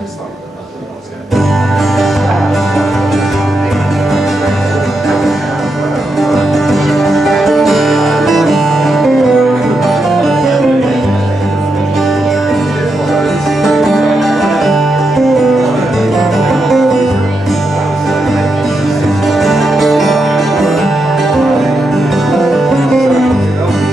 Pakistan.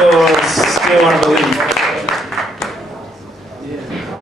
still, still unbelievable.